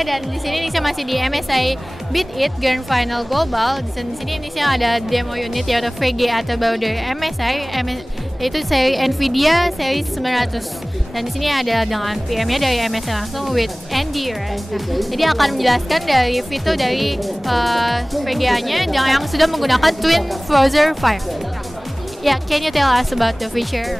Dan di sini Anisha masih di MSI Beat It Grand Final Global. Di sini, Anisha ada demo unit yaitu VGA terbaru dari MSI, MS, yaitu seri Nvidia seri 900. Dan di sini ada dengan PM-nya dari MSI langsung with Andy right? Jadi akan menjelaskan dari fitur dari uh, VGA-nya yang, yang sudah menggunakan Twin Frozer 5. Yeah, can you tell us about the feature?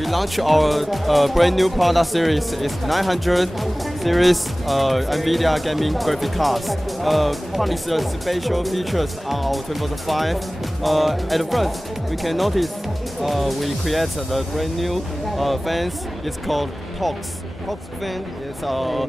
We launched our uh, brand new product series. It's 900 series uh, NVIDIA gaming graphic cards. Uh, is the special features on our 2005? Uh, at first, we can notice uh, we created a brand new uh, fans. It's called Torx. Torx fan is uh,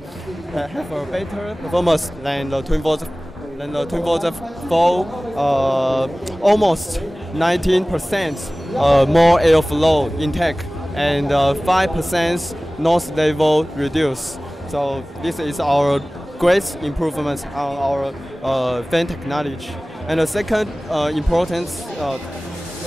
have a better performance than the Twin Frozr than the Twin Frozr 4, uh, almost 19% uh, more airflow intake and 5% uh, noise level reduced. So this is our great improvement on our uh, fan technology. And the second uh, important uh,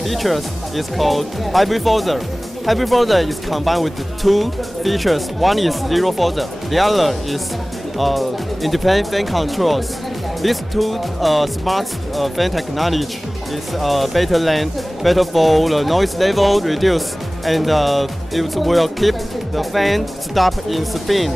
features is called Hybrid Frozr. Hybrid Frozr is combined with two features. One is Zero Frozr, the other is uh, independent fan controls. These two uh, smart uh, fan technology is uh, better than better for the noise level reduce and uh, it will keep the fan stop in spin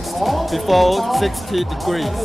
before 60 degrees.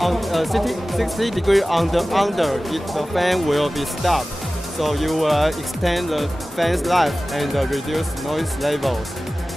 On uh, 60, 60 degree under under it, the fan will be stopped. So you will extend the fan's life and uh, reduce noise levels.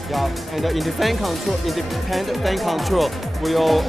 Yeah, and the independent control, independent fan control will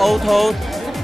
auto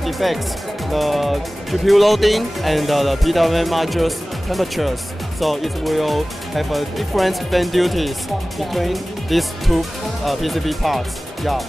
detect the GPU loading and uh, the PWM module's temperatures. So it will have a different fan duties between these two uh, PCB parts. Yeah.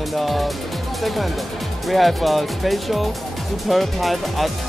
And uh, second, we have a special super pipe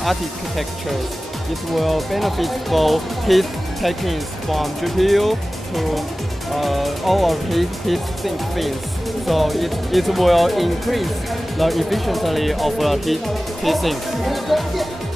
architectures. It will benefit for heat takings from GPU to uh, all of heat, heat sink fins. So it, it will increase the efficiency of the heat, heat sink.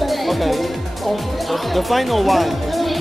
Okay, the, the final one.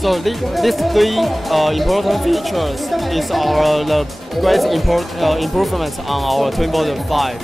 So this, these three uh, important features is our the great import, uh, improvements on our Twin Body 5.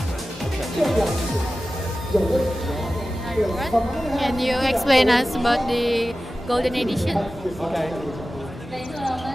Can you explain us about the golden edition? Okay.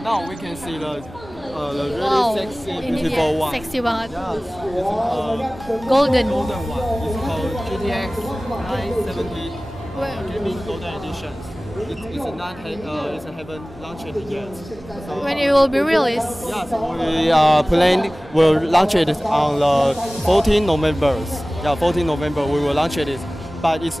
Now we can see the uh, the really Wow, sexy, beautiful one. seksi banget. Yeah, it's, uh, Golden. golden one. It's called GTX 970 Well- Gaming Golden Edition. It, it's not uh, it's haven't launched it yet. So, When it will be released? Yes, we uh, plan will launch it on the 14 November. Yeah, 14 November we will launch it. But it's,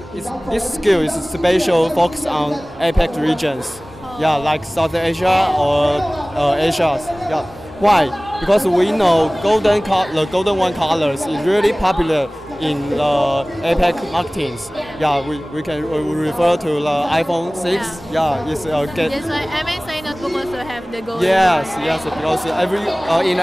it's, this skill is special focus on APEC regions. Yeah, like South Asia or uh, Asia. Yeah. Why? Because we know golden the golden one colors is really popular in the APEC marketings. Yeah, we, we can we refer to the iPhone 6. Yeah, it's uh, get like MSI notebook also have the golden Yes, one, yes, right? because every uh, in the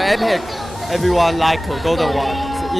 APEC, everyone like golden one.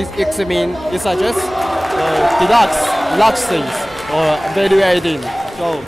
So it, it mean it suggests uh, deluxe, deluxe things or value adding. So,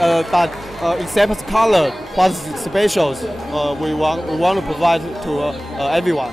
uh, but uh, except color, what's special? Uh, we want we want to provide to uh, uh, everyone.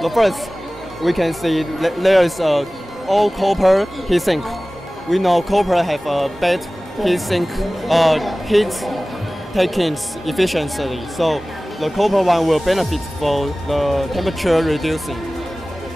The first, we can see there is a all copper heatsink. We know copper have a bad heatsink uh, heat taking efficiently. So the copper one will benefit for the temperature reducing.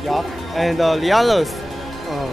Yeah, and uh, the others, um,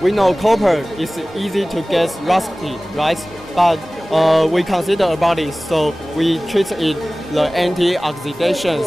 we know copper is easy to get rusty, right? But uh, we consider about it, so we treat it the anti-oxidation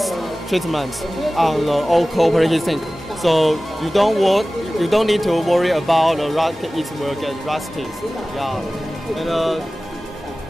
treatment on the old copper heatsink. So you don't wor- you don't need to worry about the rust, it will get rusty. Yeah, and uh,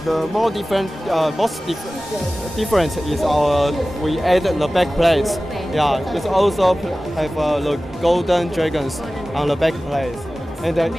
the more different, uh, most dif- different is our we add the back plates. Yeah, it's also have uh, the golden dragons on the back plates. And uh,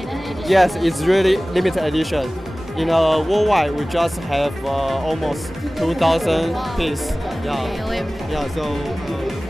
yes, it's really limited edition. In uh, worldwide, we just have uh, almost 2,000 pieces. Yeah, yeah. So. Uh,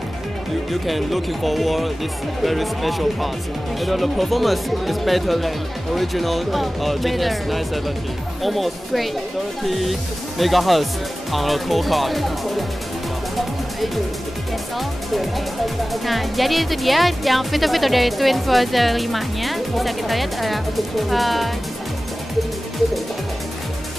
you, you can looking forward this very special part. And uh, the performance is better than original uh, GTX 970. Almost Great. 30 megahertz on a core card. All. Nah, jadi itu dia yang fitur-fitur dari Twin Forza 5-nya. Bisa kita lihat uh, uh,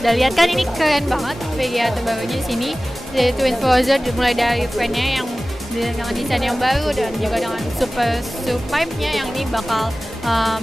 Udah lihat kan ini keren banget VGA terbarunya di sini dari Twin Forza mulai dari fan-nya yang dengan desain yang baru dan juga dengan super pipe-nya yang ini bakal uh,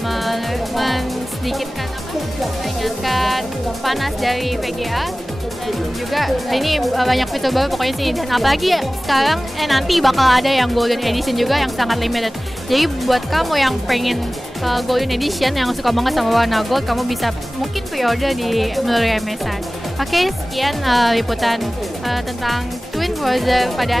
men sedikitkan apa meringankan panas dari VGA dan juga ini banyak fitur baru pokoknya sih. Dan apalagi sekarang eh nanti bakal ada yang golden edition juga yang sangat limited. Jadi buat kamu yang pengen uh, golden edition yang suka banget sama warna gold kamu bisa mungkin pre-order di melalui MSI oke okay, sekian uh, liputan uh, tentang Twin Forza pada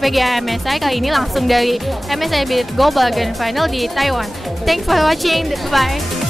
VGA MSI kali ini langsung dari MSI Beat Global Grand Final di Taiwan. Thanks for watching. Bye.